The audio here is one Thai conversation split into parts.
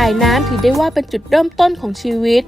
สายน้ำถือได้ว่าเป็นจุดเริ่มต้นของชีวิต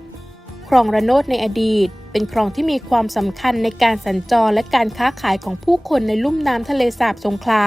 คลองระโนดในอดีต เป็นคลองที่มีความสำคัญในการสัญจรและการค้าขายของผู้คนในลุ่มน้ำทะเลสาบสงขลา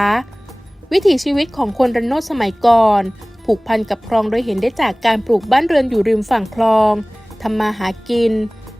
วิถีชีวิตของคนระโนดสมัยก่อน ผูกพันกับคลองโดยเห็นได้จากการปลูกบ้านเรือนอยู่ริมฝั่งคลองทำมาหากิน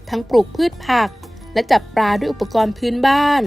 ทั้งปลูกพืชผัก และจับปลาด้วยอุปกรณ์พื้นบ้าน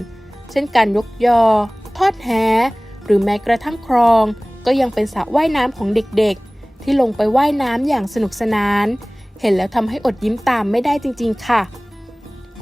เช่นการยกยอ ทอดแห หรือแม้กระทั่งคลอง ก็ยังเป็นสระว่ายน้ำของเด็กๆ ที่ลงไปว่ายน้ำอย่างสนุกสนาน เห็นแล้วทำให้อดยิ้มตามไม่ได้จริงๆ ค่ะ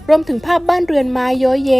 รวมถึงภาพบ้านเรือนไม้ย้อยเย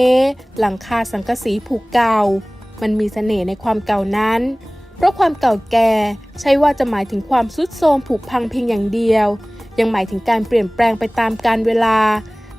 หลังคาสังกะสีผูกเก่า มันมีเสน่ห์ในความเก่านั้น เพราะความเก่าแก่ใช่ว่าจะหมายถึงความสุดโทรมผุพังเพียงอย่างเดียว ยังหมายถึงการเปลี่ยนแปลงไปตามกาลเวลา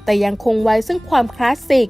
แต่ยังคงไว้ซึ่งความคลาสสิก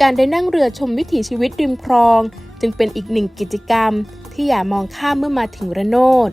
การได้นั่งเรือชมวิถีชีวิตริมคลอง จึงเป็นอีกหนึ่งกิจกรรมที่อย่ามองข้ามเมื่อมาถึงระโนด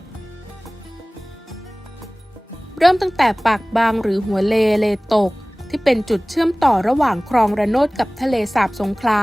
ริ่มตั้งแต่ปากบางหรือหัวเลเลตก ที่เป็นจุดเชื่อมต่อระหว่างคลองระโนดกับทะเลสาบสงขลา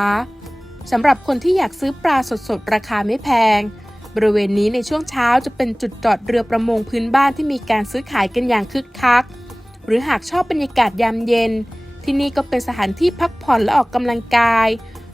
สำหรับคนที่อยากซื้อปลาสดๆ ราคาไม่แพง บริเวณนี้ในช่วงเช้าจะเป็นจุดจอดเรือประมงพื้นบ้านที่มีการซื้อขายกันอย่างคึกคัก หรือหากชอบบรรยากาศยามเย็น ที่นี่ก็เป็นสถานที่พักผ่อนและออกกำลังกาย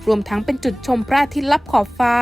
รวมทั้งเป็นจุดชมพระอาทิตย์ลับขอบฟ้า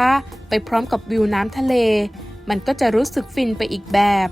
ไปพร้อมกับวิวน้ำทะเล มันก็จะรู้สึกฟินไปอีกแบบ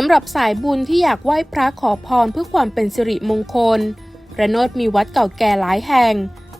สำหรับสายบุญที่อยากไหว้พระขอพรเพื่อความเป็นสิริมงคล ระโนดมีวัดเก่าแก่หลายแห่ง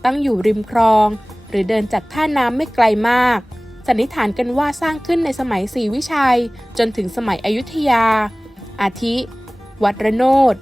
ตั้งอยู่ริมคลอง หรือเดินจากท่าน้ำไม่ไกลมาก สันนิษฐานกันว่าสร้างขึ้นในสมัยศรีวิชัย จนถึงสมัยอยุธยา อาทิ วัดระโนด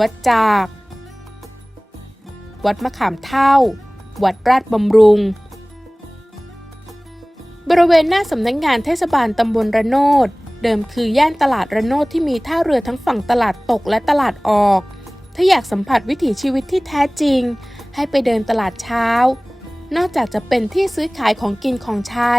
วัดจาก วัดมะขามเท่า วัดราชบำรุง บริเวณหน้าสำนักงานเทศบาลตำบลระโนด เดิมคือย่านตลาดระโนดที่มีท่าเรือทั้งฝั่งตลาดตกและตลาดออก ถ้าอยากสัมผัสวิถีชีวิตที่แท้จริง ให้ไปเดินตลาดเช้า นอกจากจะเป็นที่ซื้อขายของกินของใช้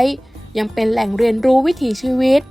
ยังเป็นแหล่งเรียนรู้วิถีชีวิต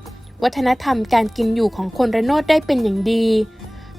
วัฒนธรรมการกินอยู่ของคนระโนดได้เป็นอย่างดี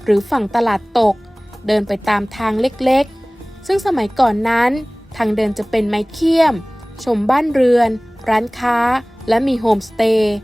หรือฝั่งตลาดตก เดินไปตามทางเล็กๆ ซึ่งสมัยก่อนนั้น ทางเดินจะเป็นไม้เคี่ยม ชมบ้านเรือน ร้านค้า และมีโฮมสเตย์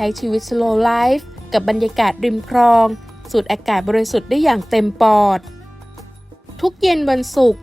ใช้ชีวิต slow life กับบรรยากาศริมคลอง สูดอากาศบริสุทธิ์ได้อย่างเต็มปอด ทุกเย็นวันศุกร์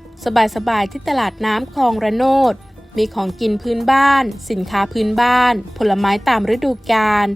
สบายๆที่ตลาดน้ำคลองระโนด มีของกินพื้นบ้าน สินค้าพื้นบ้าน ผลไม้ตามฤดูกาล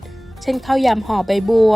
เช่นข้าวยำห่อใบบัว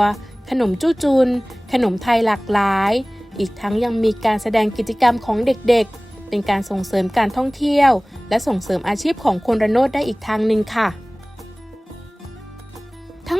ขนมจู้จุน ขนมไทยหลากหลาย อีกทั้งยังมีการแสดงกิจกรรมของเด็กๆ เป็นการส่งเสริมการท่องเที่ยว และส่งเสริมอาชีพของคนระโนดได้อีกทางหนึ่งค่ะ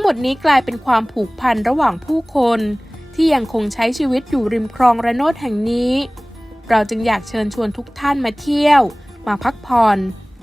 หมดนี้กลายเป็นความผูกพันระหว่างผู้คน ที่ยังคงใช้ชีวิตอยู่ริมคลองระโนดแห่งนี้ เราจึงอยากเชิญชวนทุกท่านมาเที่ยว มาพักผ่อน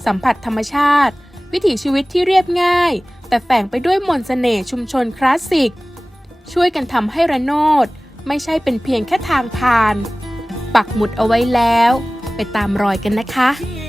สัมผัสธรรมชาติ วิถีชีวิตที่เรียบง่าย แต่แฝงไปด้วยมนต์เสน่ห์ชุมชนคลาสสิก ช่วยกันทำให้ระโนดไม่ใช่เป็นเพียงแค่ทางผ่าน ปักหมุดเอาไว้แล้ว ไปตามรอยกันนะคะ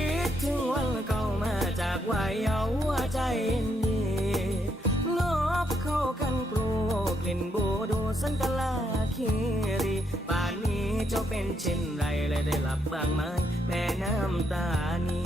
สันกลาคีรีป่านนี้เจ้าเป็นเช่นไรและได้หลับบ้างไหมแม่น้ำตานี้